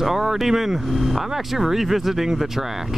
RR Demon. I'm actually revisiting the track.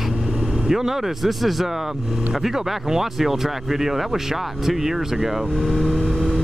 You'll notice this is, uh, if you go back and watch the old track video, that was shot two years ago.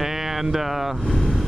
And, uh,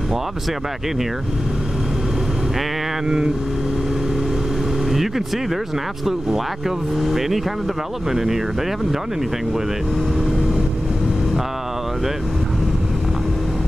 well, obviously I'm back in here. And you can see there's an absolute lack of any kind of development in here. They haven't done anything with it. Uh, that,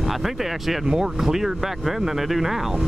I think they actually had more cleared back then than they do now.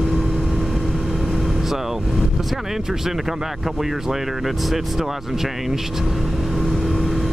So it's kind of interesting to come back a couple years later and it's it still hasn't changed.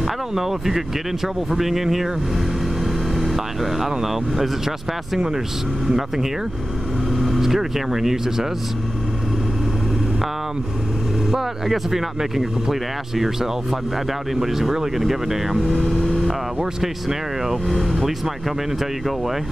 I don't know if you could get in trouble for being in here. I, I don't know. Is it trespassing when there's nothing here? Security camera in use, it says. Um, but I guess if you're not making a complete ass of yourself, I, I doubt anybody's really going to give a damn. Uh, worst case scenario, police might come in and tell you go away.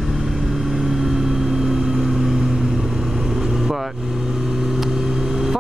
But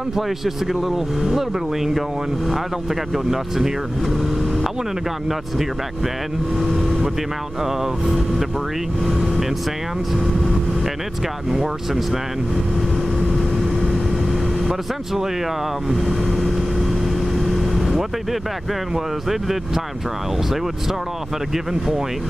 fun place just to get a little little bit of lean going. I don't think I'd go nuts in here. I wouldn't have gone nuts in here back then with the amount of debris and sand, and it's gotten worse since then. But essentially, um, what they did back then was they did time trials. They would start off at a given point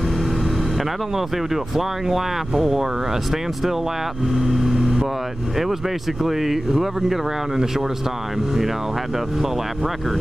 and I don't know if they would do a flying lap or a standstill lap, but it was basically whoever can get around in the shortest time, you know, had the, the lap record.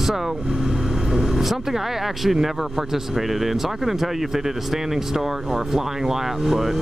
So, something I actually never participated in, so I couldn't tell you if they did a standing start or a flying lap, but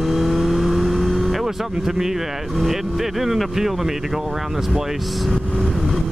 it was something to me that it, it didn't appeal to me to go around this place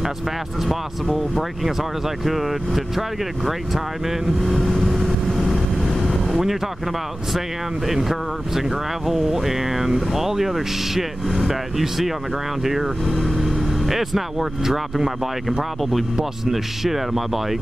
as fast as possible, braking as hard as I could to try to get a great time in. When you're talking about sand and curbs and gravel and all the other shit that you see on the ground here, it's not worth dropping my bike and probably busting the shit out of my bike.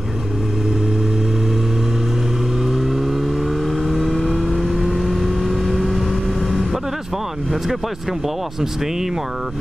But it is fun. It's a good place to come blow off some steam or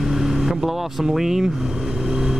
come blow off some lean.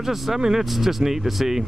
It's just, I mean, it's just neat to see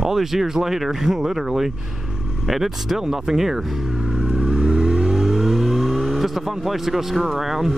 all these years later, literally, and it's still nothing here. Just a fun place to go screw around.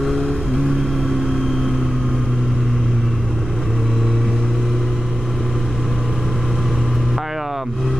Um,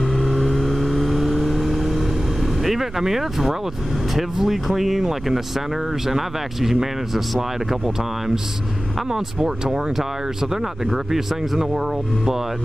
even, I mean, it's relatively clean, like in the centers, and I've actually managed to slide a couple times. I'm on sport touring tires, so they're not the grippiest things in the world, but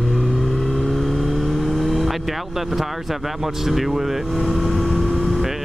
I doubt that the tires have that much to do with it.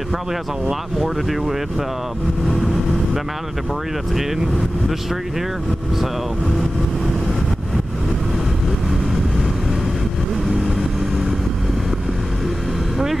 It probably has a lot more to do with uh, the amount of debris that's in the street here, so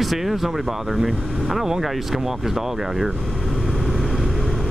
can see there's nobody bothering me. I know one guy used to come walk his dog out here.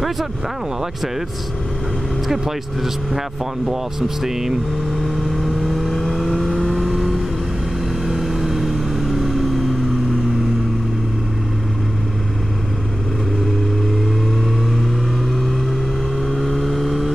i It's a, I don't know, like I said, it's it's a good place to just have fun, blow off some steam.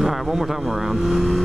All right, one more time around.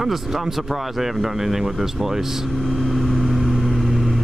I'm just, I'm surprised they haven't done anything with this place.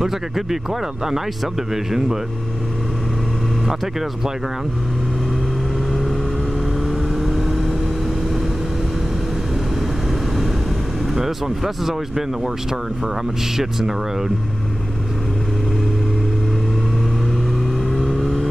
Looks like it could be quite a, a nice subdivision, but I'll take it as a playground. Now this one, this has always been the worst turn for how much shit's in the road.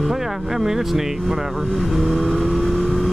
But yeah, I mean, it's neat, whatever.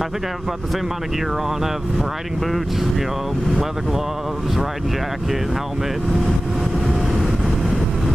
I think I have about the same amount of gear on. I have riding boots, you know, leather gloves, riding jacket, helmet.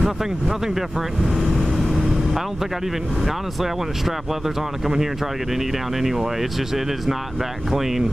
Nothing, nothing different. I don't think I'd even, honestly, I wouldn't strap leathers on to come in here and try to get a knee down anyway. It's just, it is not that clean.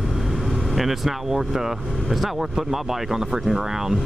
And it's not worth the, it's not worth putting my bike on the freaking ground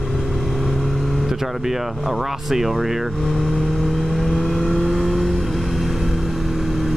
to try to be a, a Rossi over here.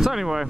So anyway,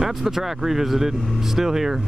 that's the track revisited. Still here.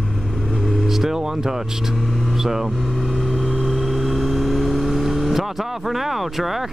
Still untouched. So, ta-ta for now, track.